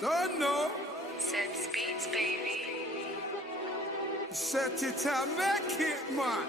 Don't know. Sebz Beats, baby. Set it and make it, man.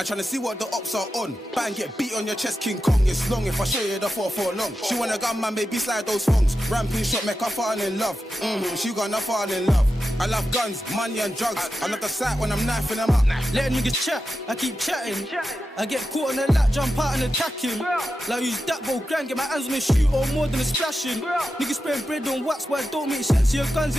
I'm trying to see what the ops are on. Bang, get beat on your chest, King Kong. It's long if I show you the 4 for long. She want a gun, man, baby, slide those thongs. Ramping shot, make her fall in love. Mm-hmm, she gonna fall in love. I love guns, money, and drugs. I love the sight when I'm knifing them up. Let niggas chat, I keep chatting. I get caught on the lap, jump out and attack him. Like use that go grand, get my hands on the shoot or more than a splashing. Niggas spraying bread on wax, but I don't make sense, your guns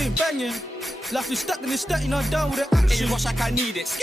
ain't banging. Life is stacked and it's stacked, I'm down with the action. Wash like I need it.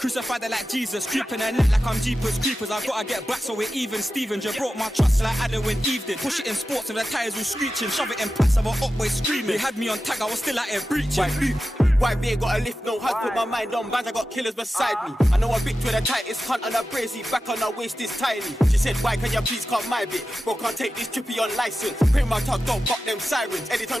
Crucified her like Jesus, creeping and neck like I'm Jeepers Creepers. I gotta get back so we're even. Steven, you broke my trust like Adam when Eve did. Push it in sports and the tires all screeching. Shove it in of a up boy screaming. They had me on tag, I was still out here breaching. White blue. White beer got a lift, no hug, put my mind on bands, I got killers beside me. I know a bitch with the tightest cunt on a brazy, back on her waist is tiny. She said, Why can you please cut my bit? Bro, can't take this trippy on license. Bring my talk, don't fuck them sirens. Anytime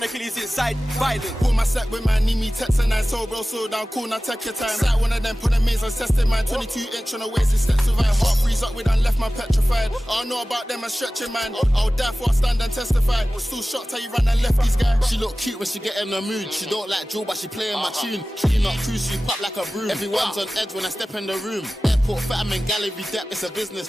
the killies inside, violent. Pull my set with my knee, me text and I so bro, slow down, cool, now take your time. Sat one of them, put a maze on testing mine. 22 inch on the waist, it steps survive. Heart freeze up, we done left my petrified. I know about them, I stretching man. I'll die for I stand and testify. Still shocked how you ran and left these guys. She look cute when she get in the mood. She don't like Joe, but she playing my tune. Clean up, sweep up like a broom. Everyone's on edge when I step in the room. Airport, Fatman, gallery depth. It's a business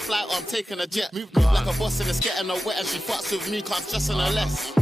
flight, I'm taking a jet. Move, move like a boss and it's getting her wet and she fucks with me, cause I'm stressing her less.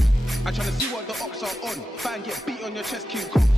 I'm trying to see what the ops are on. Bang, get beat on your chest, King Kong.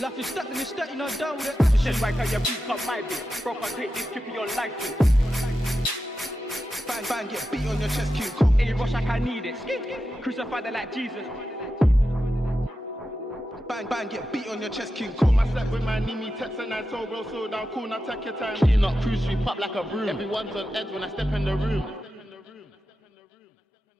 Life is stacked and it's stacked, I'm down with it. She said, Why can you beat up my bit? Bro, can't take this trippy on license. Bang, bang, get beat on your chest, King Kong. Hey, rush like I need it. Crucified her like Jesus. Bang, bang, get beat on your chest, King Kong. my set with my Nimi me text and I told bro, slow down, cool, now take your time. Clean up, cruise, sweep up like a broom. Everyone's on edge when I step in the room.